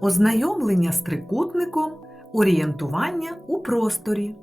ознайомлення з трикутником, орієнтування у просторі.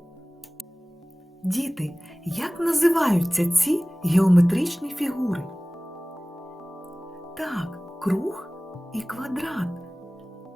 Діти, як називаються ці геометричні фігури? Так, круг і квадрат.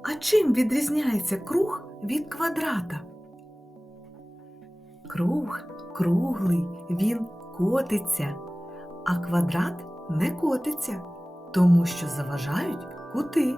А чим відрізняється круг від квадрата? Круг круглий, він котиться, а квадрат не котиться, тому що заважають кути.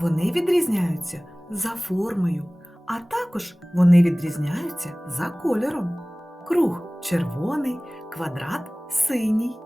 Вони відрізняються за формою, а також вони відрізняються за кольором. Круг червоний, квадрат синій.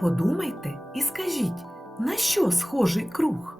Подумайте і скажіть, на що схожий круг?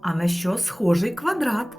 А на що схожий квадрат?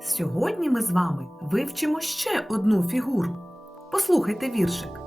Сьогодні ми з вами вивчимо ще одну фігуру. Послухайте віршик.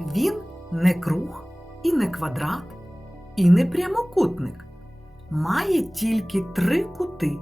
Він не круг і не квадрат, і не прямокутник. Має тільки три кути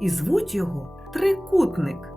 і звуть його трикутник.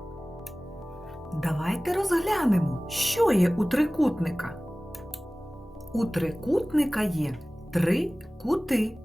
Давайте розглянемо, що є у трикутника. У трикутника є три кути.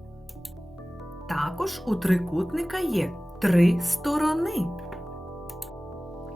Також у трикутника є три сторони.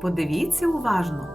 Подивіться уважно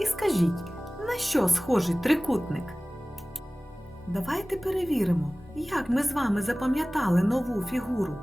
і скажіть, на що схожий трикутник? Давайте перевіримо, як ми з вами запам'ятали нову фігуру.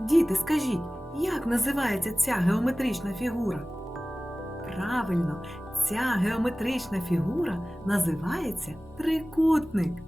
Діти, скажіть, як називається ця геометрична фігура? Правильно, ця геометрична фігура називається трикутник.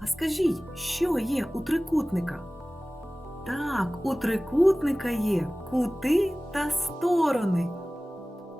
А скажіть, що є у трикутника? Так, у трикутника є кути та сторони.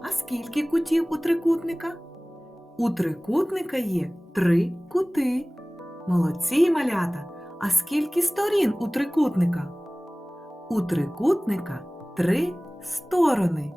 А скільки кутів у трикутника? У трикутника є три кути. Молодці малята! А скільки сторін у трикутника? У трикутника три сторони.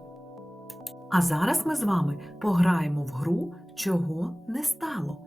А зараз ми з вами пограємо в гру, чого не стало.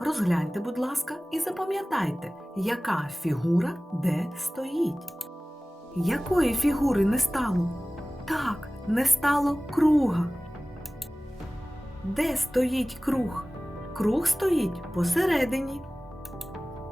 Розгляньте, будь ласка, і запам'ятайте, яка фігура де стоїть. Якої фігури не стало? Так, не стало круга. Де стоїть круг? Круг стоїть посередині.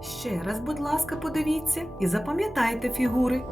Ще раз, будь ласка, подивіться і запам'ятайте фігури.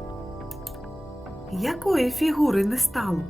Якої фігури не стало?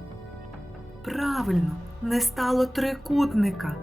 Правильно, не стало трикутника.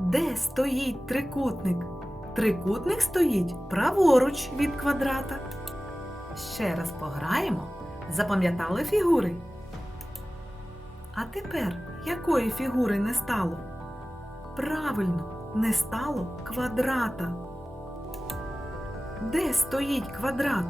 Де стоїть трикутник? Трикутник стоїть праворуч від квадрата. Ще раз пограємо. Запам'ятали фігури? А тепер якої фігури не стало? Правильно, не стало квадрата. Де стоїть квадрат?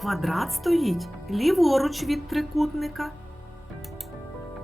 Квадрат стоїть ліворуч від трикутника.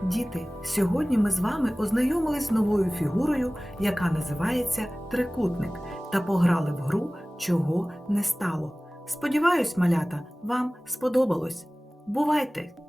Діти, сьогодні ми з вами ознайомились з новою фігурою, яка називається трикутник, та пограли в гру, чого не стало. Сподіваюсь, малята, вам сподобалось. Бувайте!